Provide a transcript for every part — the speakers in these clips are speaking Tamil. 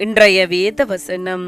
இன்றைய வேத வசனம்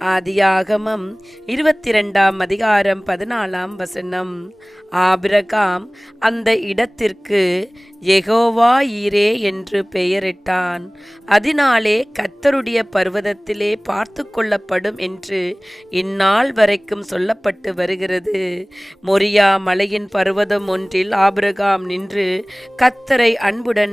ஆதியாகமம் இருபத்தி ரெண்டாம் அதிகாரம் பதினாலாம் வசனம். ஆபிரகாம் அந்த இடத்திற்கு யெகோவா ஈரே என்று பெயரிட்டான். அதனாலே கத்தருடைய பர்வதத்திலே பார்த்து கொள்ளப்படும் என்று இந்நாள் வரைக்கும் சொல்லப்பட்டு வருகிறது. மொரியா மலையின் பர்வதம் ஒன்றில் ஆபிரகாம் நின்று கத்தரை அன்புடன்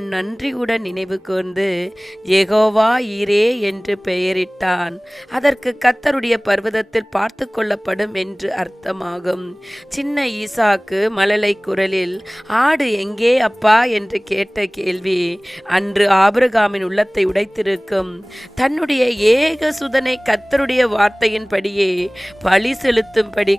நன்றியுடன் நினைவு கூர்ந்து எகோவா ஈரே என்று பெயரிட்டான். அதற்கு கத்தருடைய பர்வதத்தில் பார்த்து கொள்ளப்படும் என்று அர்த்தமாகும். சின்ன ஈசாக்கு மழலை குரலில் ஆடு எங்கே அப்பா? என்று கேட்ட கேள்வி. அன்று ஆபிரகாமின் உள்ளத்தை உடைத்திருக்கும் தன்னுடைய ஏக சுதனை கத்தருடைய வார்த்தையின்படியே பழி செலுத்தும்படி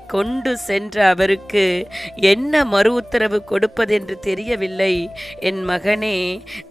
கொண்டு சென்ற அவருக்கு என்ன மறு உத்தரவு கொடுப்பதென்று தெரியவில்லை. என் மகனே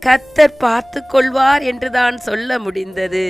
கத்தர் பார்த்து கொள்வார் என்றுதான் சொல்ல முடிந்தது.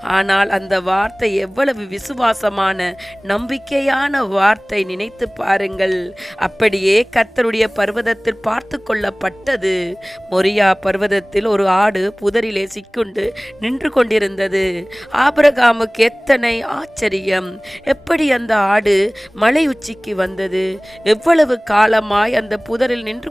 ஆனால் அந்த வார்த்தை எவ்வளவு விசுவாசமான நம்பிக்கையான வார்த்தை நினைத்து பாருங்கள். அப்படியே கத்தருடைய பர்வதத்தில் பார்த்து கொள்ளப்பட்டது. மொரியா பர்வதத்தில் ஒரு ஆடு புதரிலே சிக்குண்டு நின்று கொண்டிருந்தது. ஆபிரகாமுக்கு எத்தனை ஆச்சரியம். எப்படி அந்த ஆடு மலை உச்சிக்கு வந்தது? எவ்வளவு காலமாய் அந்த புதரில் நின்று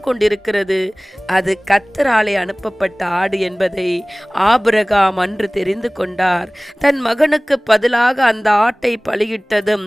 கொண்டிருக்கிறது? அது கத்தராலே அனுப்பப்பட்ட ஆடு என்பதை ஆபிரகாம் அன்று தெரிந்து கொண்டார். தன் மகனுக்கு பதிலாக அந்த ஆட்டை பலியிட்டதும்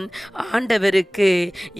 ஆண்டவருக்கு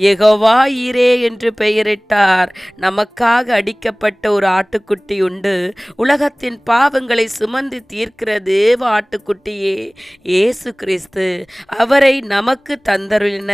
யெகோவா ஈரே என்று பெயரிட்டார். நமக்காக அடிக்கப்பட்ட ஒரு ஆட்டுக்குட்டி உண்டு. உலகத்தின் பாவங்களை சுமந்து தீர்க்கிற தேவ ஆட்டுக்குட்டியே இயேசு கிறிஸ்து. அவரை நமக்கு தந்தருளின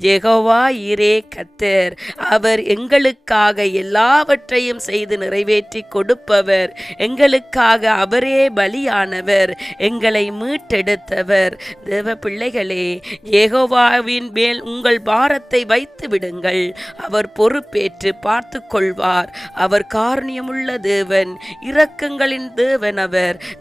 யெகோவா ஈரே கத்தர் அவர் எங்களுக்காக எல்லாவற்றையும் செய்து நிறைவேற்றி கொடுப்பவர். எங்களுக்காக அவரே பலியானவர். எங்களை மீட்டெடுத்தவர். தேவ பிள்ளை பிள்ளைகளே ஏகோவாவின் மேல் உங்கள் பாரத்தை வைத்து விடுங்கள். அவர் பொறுப்பேற்று பார்த்து கொள்வார் அவர் காரணியமுள்ள தேவன் இரக்கங்களின் தேவன் அவர்.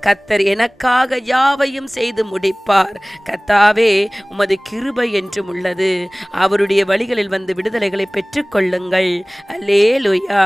கத்தர் எனக்காக யாவையும் செய்து முடிப்பார். கத்தாவே உமது கிருபை என்றும் உள்ளது. அவருடைய வழிகளில் வந்து விடுதலைகளை பெற்றுக்கொள்ளுங்கள். அல்லேலுயா.